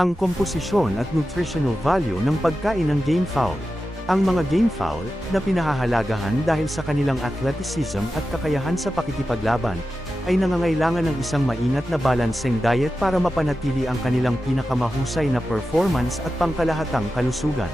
Ang komposisyon at nutritional value ng pagkain ng game fowl. Ang mga game fowl, na pinahahalagahan dahil sa kanilang athleticism at kakayahan sa pakikipaglaban, ay nangangailangan ng isang maingat na balancing diet para mapanatili ang kanilang pinakamahusay na performance at pangkalahatang kalusugan.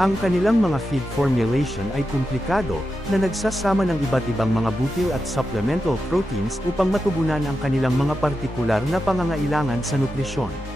Ang kanilang mga feed formulation ay komplikado, na nagsasama ng iba't ibang mga butil at supplemental proteins upang matugunan ang kanilang mga partikular na pangangailangan sa nutrisyon.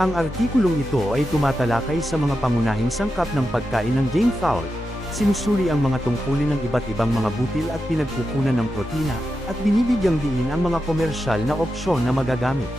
Ang artikulong ito ay tumatalakay sa mga pangunahing sangkap ng pagkain ng game fowl, sinusuri ang mga tungkulin ng iba't ibang mga butil at pinagkukunan ng protina, at binibigyang diin ang mga komersyal na opsyon na magagamit.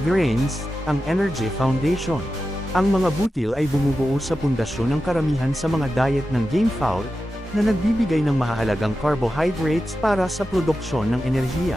Grains, ang Energy Foundation. Ang mga butil ay bumubuo sa pundasyon ng karamihan sa mga diet ng game fowl, na nagbibigay ng mahahalagang carbohydrates para sa produksyon ng enerhiya.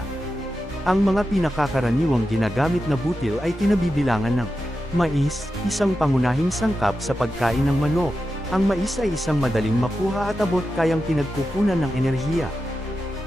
Ang mga pinakakaraniwang ginagamit na butil ay kinabibilangan ng mais, isang pangunahing sangkap sa pagkain ng manok. Ang mais ay isang madaling makuha at abot kayang pinagkukunan ng enerhiya.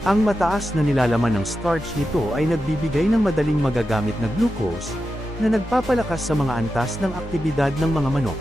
Ang mataas na nilalaman ng starch nito ay nagbibigay ng madaling magagamit na glucose, na nagpapalakas sa mga antas ng aktibidad ng mga manok.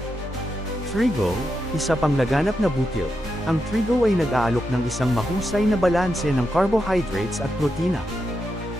Trigo, isa pang laganap na butil. Ang trigo ay nag-aalok ng isang mahusay na balanse ng carbohydrates at protina.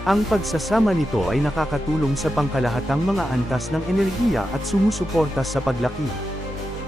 Ang pagsasama nito ay nakakatulong sa pangkalahatang mga antas ng enerhiya at sumusuporta sa paglaki.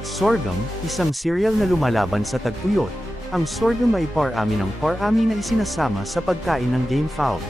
Sorghum, isang cereal na lumalaban sa tagpuyot. Ang sorghum ay parami ng parami na isinasama sa pagkain ng game fowl.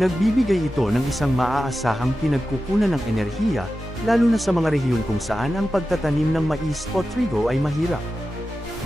Nagbibigay ito ng isang maaasahang pinagkukunan ng enerhiya, lalo na sa mga rehiyon kung saan ang pagtatanim ng mais o trigo ay mahirap.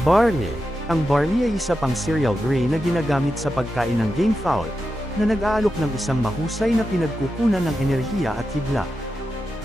Barley, ang barley ay isa pang cereal grain na ginagamit sa pagkain ng game fowl, na nag-aalok ng isang mahusay na pinagkukunan ng enerhiya at hibla.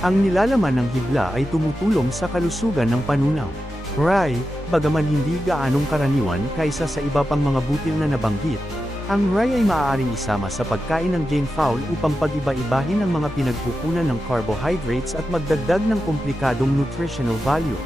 Ang nilalaman ng hibla ay tumutulong sa kalusugan ng panunaw. Rye, bagaman hindi gaanong karaniwan kaysa sa iba pang mga butil na nabanggit, ang rye ay maaaring isama sa pagkain ng game fowl upang pag-iba-ibahin ang mga pinagkukunan ng carbohydrates at magdagdag ng komplikadong nutritional value.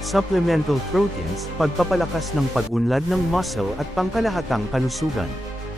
Supplemental proteins, pagpapalakas ng pag-unlad ng muscle at pangkalahatang kalusugan.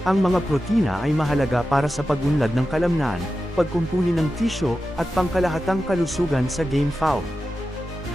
Ang mga protina ay mahalaga para sa pag-unlad ng kalamnan, pagkumpuni ng tisyo, at pangkalahatang kalusugan sa game fowl.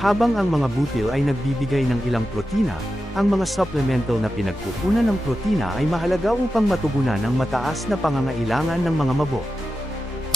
Habang ang mga butil ay nagbibigay ng ilang protina, ang mga supplemental na pinagkukunan ng protina ay mahalaga upang matugunan ang mataas na pangangailangan ng mga mabo.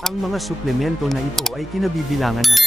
Ang mga suplemento na ito ay kinabibilangan ng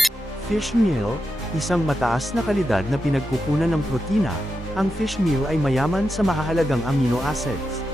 fish meal, isang mataas na kalidad na pinagkukunan ng protina, ang fish meal ay mayaman sa mahahalagang amino acids.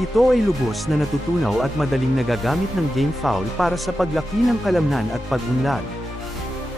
Ito ay lubos na natutunaw at madaling nagagamit ng game fowl para sa paglaki ng kalamnan at pag-unlad.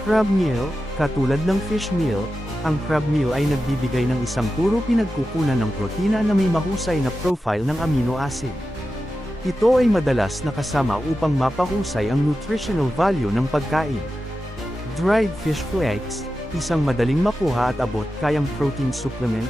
Crab meal, katulad ng fish meal, ang crab meal ay nagbibigay ng isang puro pinagkukunan ng protina na may mahusay na profile ng amino acid. Ito ay madalas nakasama upang mapahusay ang nutritional value ng pagkain. Dried fish flakes, isang madaling makuha at abot kayang protein supplement,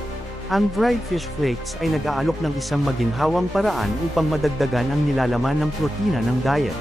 ang dried fish flakes ay nag-aalok ng isang maginhawang paraan upang madagdagan ang nilalaman ng protina ng diet.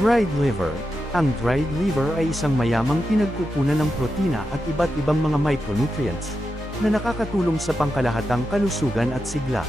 Dried liver, ang dried liver ay isang mayamang pinagkukunan ng protina at iba't ibang mga micronutrients, na nakakatulong sa pangkalahatang kalusugan at sigla.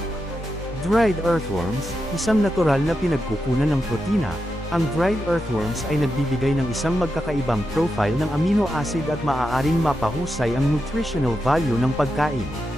Dried earthworms, isang natural na pinagkukunan ng protina, ang dried earthworms ay nagbibigay ng isang magkakaibang profile ng amino acid at maaaring mapahusay ang nutritional value ng pagkain.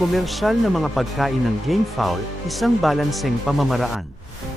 Komersyal na mga pagkain ng game fowl, isang balanseng pamamaraan.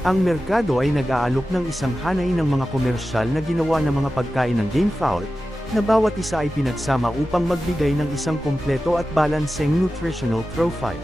Ang merkado ay nag-aalok ng isang hanay ng mga komersyal na ginawa ng mga pagkain ng game fowl, na bawat isa ay pinagsama upang magbigay ng isang kompleto at balanseng nutritional profile.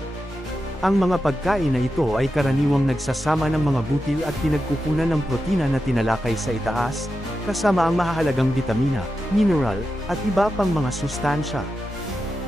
Ang mga pagkain na ito ay karaniwang nagsasama ng mga butil at pinagkukunan ng protina na tinalakay sa itaas, kasama ang mahahalagang vitamina, mineral, at iba pang mga sustansya.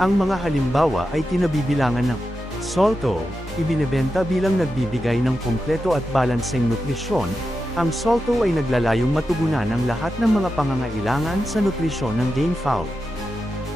Ang mga halimbawa ay kinabibilangan ng Solto, ibinebenta bilang nagbibigay ng kompleto at balanseng nutrisyon, ang Solto ay naglalayong matugunan ang lahat ng mga pangangailangan sa nutrisyon ng game fowl.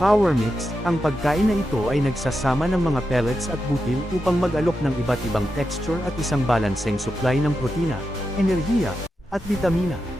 Power Mix, ang pagkain na ito ay nagsasama ng mga pellets at butil upang mag-alok ng iba't ibang texture at isang balanseng supply ng protina, enerhiya, at vitamina.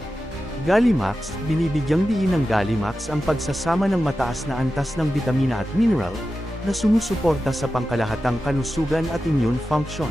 Gallimax, binibigyang diin ng Gallimax ang pagsasama ng mataas na antas ng vitamina at mineral, na sumusuporta sa pangkalahatang kalusugan at immune function.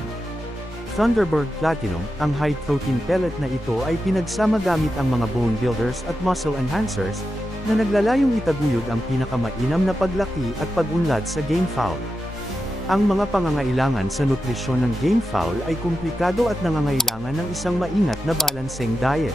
Thunderbird Platinum, ang high-protein pellet na ito ay pinagsama gamit ang mga bone builders at muscle enhancers, na naglalayong itaguyod ang pinakamainam na paglaki at pag-unlad sa game fowl. Ang mga pangangailangan sa nutrisyon ng game fowl ay komplikado at nangangailangan ng isang maingat na balancing diet.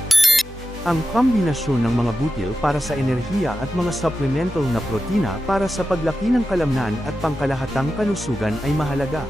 Ang kombinasyon ng mga butil para sa enerhiya at mga supplemental na protina para sa paglaki ng kalamnan at pangkalahatang kalusugan ay mahalaga.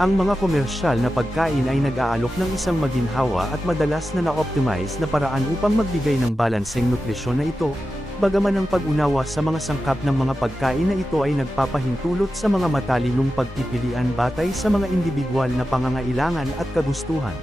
Ang mga komersyal na pagkain ay nag-aalok ng isang maginhawa at madalas na na-optimize na paraan upang magbigay ng balanseng nutrisyon na ito, bagaman ang pag-unawa sa mga sangkap ng mga pagkain na ito ay nagpapahintulot sa mga matalinong pagpipilian batay sa mga individual na pangangailangan at kagustuhan.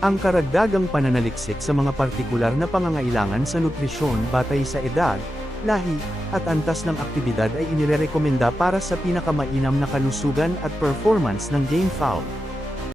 Ang karagdagang pananaliksik sa mga partikular na pangangailangan sa nutrisyon batay sa edad, lahi, at antas ng aktibidad ay inirerekomenda para sa pinakamainam na kalusugan at performance ng game fowl.